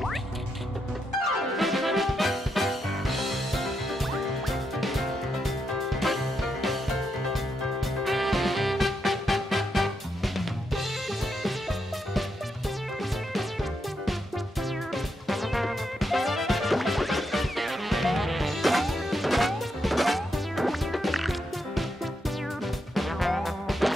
Thank you.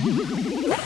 What?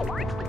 Oh, my God.